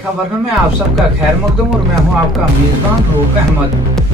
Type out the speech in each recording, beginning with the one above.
खबर में आप सबका खैर मकदम और मैं हूँ आपका मेजबान रूप अहमद।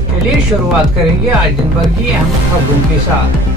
चलिए शुरुआत करेंगे आज दिन भर की अहम खबरों के साथ।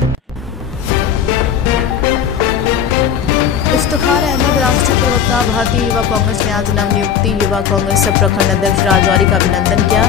प्रवक्ता, भारतीय युवा कांग्रेस ने आज नवनियुक्ति युवा कांग्रेस प्रखंड अध्यक्ष राजौरी का अभिनंदन किया।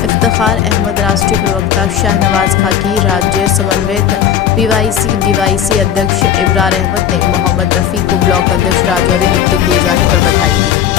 इफ्तार अहमद राष्ट्रीय प्रवक्ता शाहनवाज खाकी राज्य समन्वयक पीवाईसी, डीवाईसी अध्यक्ष इब्रार अहमद ने मोहम्मद रफ़ी को ब्लॉक अध्यक्ष राजौरी नियुक्त किए जाने पर बधाई। दी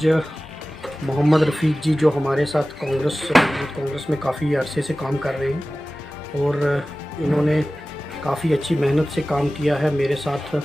आज मोहम्मद रफ़ीक जी जो हमारे साथ कांग्रेस कांग्रेस में काफ़ी अरसे से काम कर रहे हैं और इन्होंने काफ़ी अच्छी मेहनत से काम किया है। मेरे साथ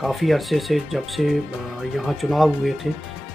काफ़ी अरसे से जब से यहाँ चुनाव हुए थे,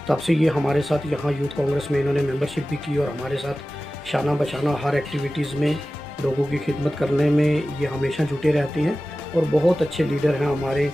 तब से ये हमारे साथ यहाँ यूथ कांग्रेस में इन्होंने मेंबरशिप भी की और हमारे साथ शाना बशाना हर एक्टिविटीज़ में, लोगों की खिदमत करने में ये हमेशा जुटे रहते हैं और बहुत अच्छे लीडर हैं हमारे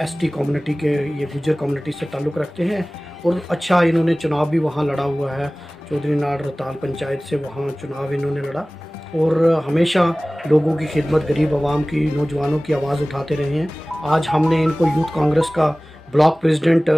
एस टी कम्युनिटी के, ये गुजर कम्युनिटी से ताल्लुक़ रखते हैं। और अच्छा इन्होंने चुनाव भी वहाँ लड़ा हुआ है। चौधरी नाड़ रताल पंचायत से वहाँ चुनाव इन्होंने लड़ा। और हमेशा लोगों की खिदमत गरीब आवाम की नौजवानों की आवाज़ उठाते रहे हैं। आज हमने इनको यूथ कांग्रेस का ब्लॉक प्रेसिडेंट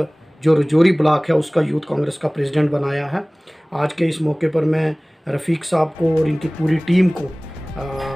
जो रजौरी ब्लॉक है उसका यूथ कांग्रेस का प्रेसिडेंट बनाया है। आज के इस मौके पर मैं रफ़ीक साहब को और इनकी पूरी टीम को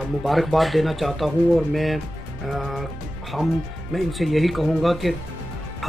मुबारकबाद देना चाहता हूँ। और मैं आ, हम मैं इनसे यही कहूँगा कि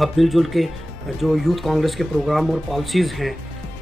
आप मिलजुल के जो यूथ कांग्रेस के प्रोग्राम और पॉलिसीज़ हैं,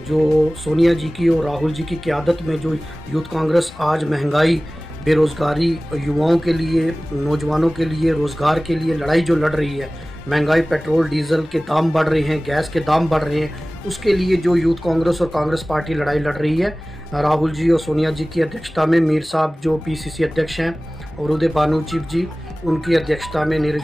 जो सोनिया जी की और राहुल जी की क़्यादत में जो यूथ कांग्रेस आज महँगाई बेरोज़गारी युवाओं के लिए, नौजवानों के लिए, रोज़गार के लिए लड़ाई जो लड़ रही है, महँगाई, पेट्रोल, डीजल के दाम बढ़ रहे हैं, गैस के दाम बढ़ रहे हैं, उसके लिए जो यूथ कांग्रेस और कांग्रेस पार्टी लड़ाई लड़ रही है, राहुल जी और सोनिया जी की अध्यक्षता में मीर साहब जो पीसीसी अध्यक्ष हैं और उदय बानू चीफ जी, उनकी अध्यक्षता में, नीरज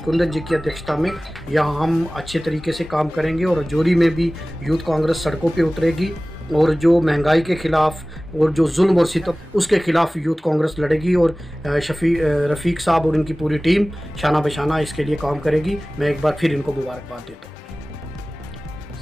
कुंदन जी की अध्यक्षता में यहाँ हम अच्छे तरीके से काम करेंगे और रजौरी में भी यूथ कांग्रेस सड़कों पर उतरेगी। और जो महँगाई के ख़िलाफ़ और जो जुल्म और सितम उसके ख़िलाफ़ यूथ कांग्रेस लड़ेगी और शफी रफ़ीक साहब और इनकी पूरी टीम शाना बशाना इसके लिए काम करेगी। मैं एक बार फिर इनको मुबारकबाद देता हूँ।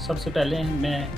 सबसे पहले मैं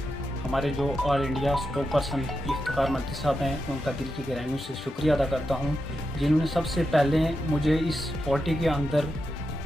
हमारे जो ऑल इंडिया स्पोक पर्सन इफ्तार मंत्री साहब हैं, उनका दिल की गहराइयों से शुक्रिया अदा करता हूँ, जिन्होंने सबसे पहले मुझे इस पार्टी के अंदर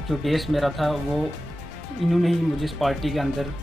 जो बेस मेरा था, वो इन्होंने ही मुझे इस पार्टी के अंदर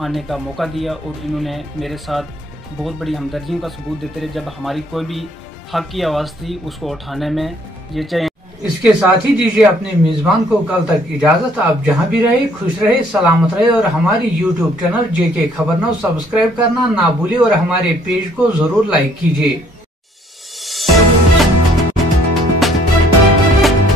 आने का मौका दिया और इन्होंने मेरे साथ बहुत बड़ी हमदर्दियों का सबूत देते रहे। जब हमारी कोई भी हक की आवाज़ थी, उसको उठाने में ये चाहिए इसके साथ ही दीजिए अपने मेजबान को कल तक इजाज़त। आप जहाँ भी रहे, खुश रहे, सलामत रहे और हमारी यूट्यूब चैनल जेके खबर खबर सब्सक्राइब करना ना भूले और हमारे पेज को ज़रूर लाइक कीजिए।